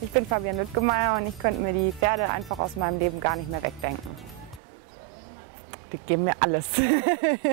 Ich bin Fabian Lüttgemeier und ich könnte mir die Pferde einfach aus meinem Leben gar nicht mehr wegdenken. Die geben mir alles.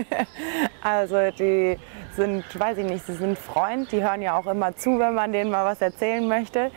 also die sind, weiß ich nicht, sie sind Freund, die hören ja auch immer zu, wenn man denen mal was erzählen möchte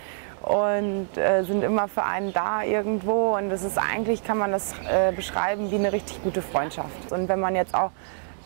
und äh, sind immer für einen da irgendwo. Und das ist eigentlich, kann man das äh, beschreiben wie eine richtig gute Freundschaft. Und wenn man jetzt auch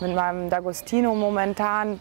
mit meinem D'Agostino momentan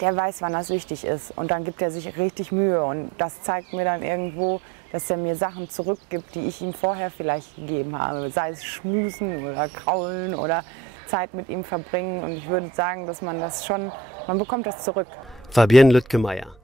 der weiß, wann das wichtig ist. Und dann gibt er sich richtig Mühe. Und das zeigt mir dann irgendwo, dass er mir Sachen zurückgibt, die ich ihm vorher vielleicht gegeben habe. Sei es Schmusen oder Kraulen oder Zeit mit ihm verbringen. Und ich würde sagen, dass man das schon, man bekommt das zurück. Fabienne Lüttgemeier.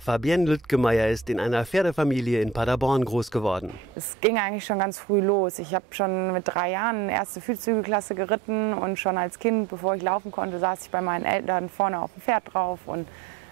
Fabienne Lüttgemeier ist in einer Pferdefamilie in Paderborn groß geworden. Es ging eigentlich schon ganz früh los. Ich habe schon mit drei Jahren erste Fühlzügelklasse geritten und schon als Kind, bevor ich laufen konnte, saß ich bei meinen Eltern vorne auf dem Pferd drauf und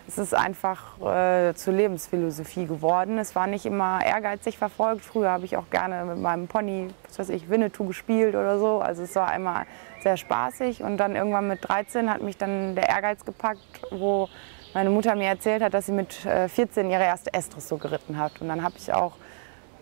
es ist einfach äh, zur Lebensphilosophie geworden. Es war nicht immer ehrgeizig verfolgt. Früher habe ich auch gerne mit meinem Pony, was weiß ich, Winnetou gespielt oder so. Also es war einmal sehr spaßig und dann irgendwann mit 13 hat mich dann der Ehrgeiz gepackt, wo meine Mutter mir erzählt hat, dass sie mit 14 äh, ihre erste Estressur geritten hat. Und dann habe ich auch,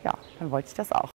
ja, dann wollte ich das auch.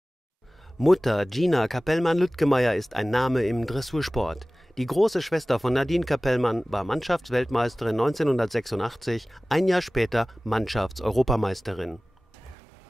Mutter Gina Kapellmann-Lüttgemeier ist ein Name im Dressursport. Die große Schwester von Nadine Kapellmann war Mannschaftsweltmeisterin 1986, ein Jahr später Mannschaftseuropameisterin.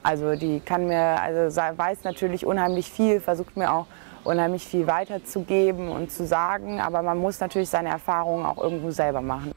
Also die kann mir, also weiß natürlich unheimlich viel, versucht mir auch unheimlich viel weiterzugeben und zu sagen, aber man muss natürlich seine Erfahrungen auch irgendwo selber machen.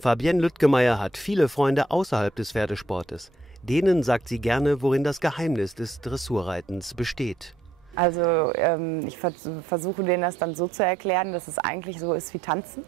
Fabienne Lüttgemeier hat viele Freunde außerhalb des Pferdesportes. Denen sagt sie gerne, worin das Geheimnis des Dressurreitens besteht. Also ähm, ich vers versuche denen das dann so zu erklären, dass es eigentlich so ist wie Tanzen.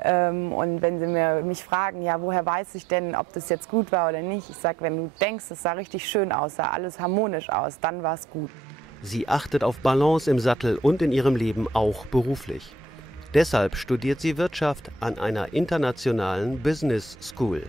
Ähm, und wenn sie mir, mich fragen, ja, woher weiß ich denn, ob das jetzt gut war oder nicht, ich sage, wenn du denkst, es sah richtig schön aus, sah alles harmonisch aus, dann war es gut. Sie achtet auf Balance im Sattel und in ihrem Leben auch beruflich. Deshalb studiert sie Wirtschaft an einer internationalen Business School.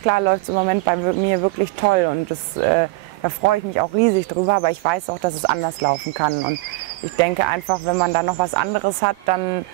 Klar läuft es im Moment bei mir wirklich toll und das, äh, da freue ich mich auch riesig drüber, aber ich weiß auch, dass es anders laufen kann. Und ich denke einfach, wenn man da noch was anderes hat, dann,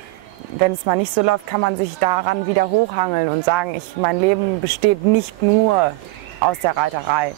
wenn es mal nicht so läuft, kann man sich daran wieder hochhangeln und sagen, ich, mein Leben besteht nicht nur aus der Reiterei.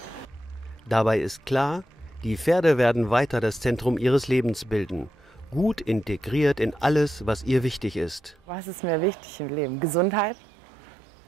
Dabei ist klar, die Pferde werden weiter das Zentrum ihres Lebens bilden gut integriert in alles, was ihr wichtig ist. Was ist mir wichtig im Leben? Gesundheit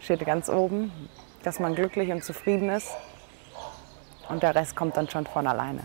steht ganz oben, dass man glücklich und zufrieden ist. Und der Rest kommt dann schon von alleine.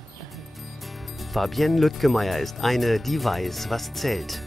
Fabienne Lüttgemeier ist eine, die weiß, was zählt.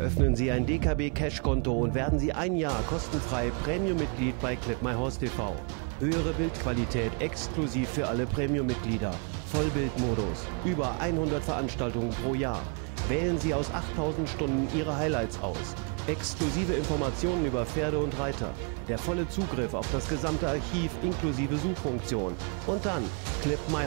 Öffnen Sie ein DKB Cash-Konto und werden Sie ein Jahr kostenfrei Premium-Mitglied bei Clip My Horse TV. Höhere Bildqualität exklusiv für alle Premium-Mitglieder. Vollbildmodus. Über 100 Veranstaltungen pro Jahr. Wählen Sie aus 8000 Stunden Ihre Highlights aus. Exklusive Informationen über Pferde und Reiter. Der volle Zugriff auf das gesamte Archiv inklusive Suchfunktion. Und dann Clip My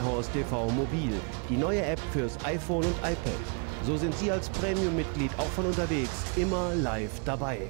Horse TV Mobil. Die neue App fürs iPhone und iPad. So sind Sie als Premium-Mitglied auch von unterwegs immer live dabei.